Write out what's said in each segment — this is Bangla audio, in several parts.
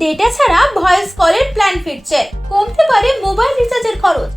ডেটা ছাড়া ভয়েস কলের প্ল্যান ফিরছে। কমতে পারে মোবাইল রিচার্জের খরচ।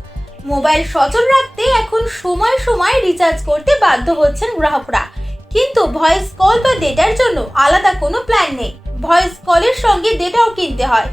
মোবাইল সচল রাখতে এখন সময় সময় রিচার্জ করতে বাধ্য হচ্ছেন গ্রাহকরা। কিন্তু ভয়েস কল বা ডেটার জন্য আলাদা কোনো প্ল্যান নেই। ভয়েস কলের সঙ্গে ডেটাও কিনতে হয়।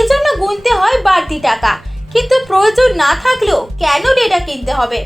এজন্য গুনতে হয় বাড়তি টাকা। কিন্তু প্রয়োজন না থাকলেও কেন ডেটা কিনতে হবে?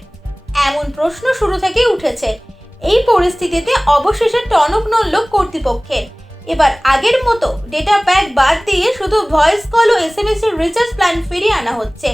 এমন প্রশ্ন শুরু থেকেই উঠেছে। এই পরিস্থিতিতে অবশেষে টনক নড়ল কর্তৃপক্ষের। এবার আগের মতো ডেটা প্যাক বাদ দিয়ে শুধু ভয়েস কল ও এস এম এস এর রিচার্জ প্ল্যান ফিরিয়ে আনা হচ্ছে।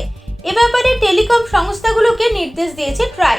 এ ব্যাপারে টেলিকম সংস্থাগুলোকে নির্দেশ দিয়েছে ট্রাই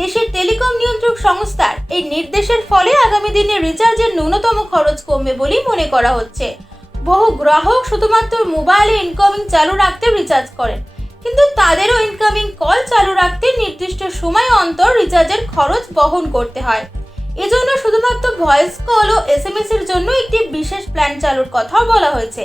দেশের টেলিকম নিয়ন্ত্রক সংস্থার এই নির্দেশের ফলে আগামী দিনে রিচার্জের ন্যূনতম খরচ কমবে বলেই মনে করা হচ্ছে। বহু গ্রাহক শুধুমাত্র মোবাইলে ইনকামিং চালু রাখতে রিচার্জ করেন, কিন্তু তাদেরও ইনকামিং কল চালু রাখতে নির্দিষ্ট সময় অন্তর রিচার্জের খরচ বহন করতে হয়। এজন্য শুধুমাত্র ভয়েস কল ও এস এম এস এর জন্য একটি বিশেষ প্ল্যান চালুর কথাও বলা হয়েছে।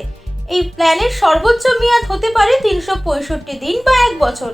এই প্ল্যানের সর্বোচ্চ মেয়াদ হতে পারে তিনশো পঁয়ষট্টি দিন বা এক বছর।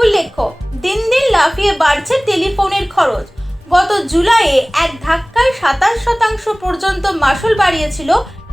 উল্লেখ্য, দিন দিন লাফিয়ে বাড়ছে টেলিফোনের খরচ। গত জুলাইয়ে এক ধাক্কায় সাতাশ শতাংশ পর্যন্ত মাসুল বাড়িয়েছিল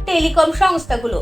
টেলিকম সংস্থাগুলো।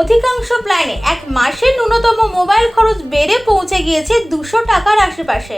অধিকাংশ প্ল্যানে এক মাসের ন্যূনতম মোবাইল খরচ বেড়ে পৌঁছে গিয়েছে দুশো টাকার আশেপাশে।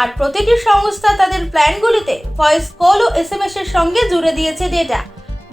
আর প্রতিটি সংস্থা তাদের প্ল্যানগুলিতে ভয়েস কল ও এস এম এস এর সঙ্গে জুড়ে দিয়েছে ডেটা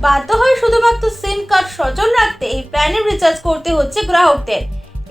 বাধ্য হয়ে শুধুমাত্র সিম কার্ড সচল রাখতে এই প্ল্যানের রিচার্জ করতে হচ্ছে গ্রাহকদের।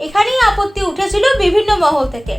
এখানেই আপত্তি উঠেছিল বিভিন্ন মহল থেকে।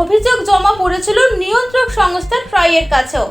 অভিযোগ জমা পড়েছিল নিয়ন্ত্রক সংস্থা ট্রাইয়ের কাছেও,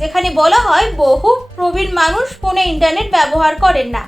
যেখানে বলা হয় বহু প্রবীণ মানুষ ফোনে ইন্টারনেট ব্যবহার করেন না।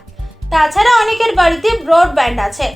তাছাড়া অনেকের বাড়িতে ব্রডব্যান্ড আছে।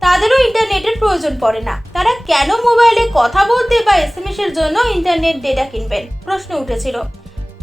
তাদেরও ইন্টারনেটের প্রয়োজন পড়ে না। তারা কেন মোবাইলে কথা বলতে বা এস এর জন্য ইন্টারনেট ডেটা কিনবেন? প্রশ্ন উঠেছিল।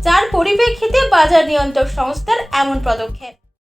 যার পরিপ্রেক্ষিতে বাজার নিয়ন্ত্রক সংস্থার এমন পদক্ষেপ।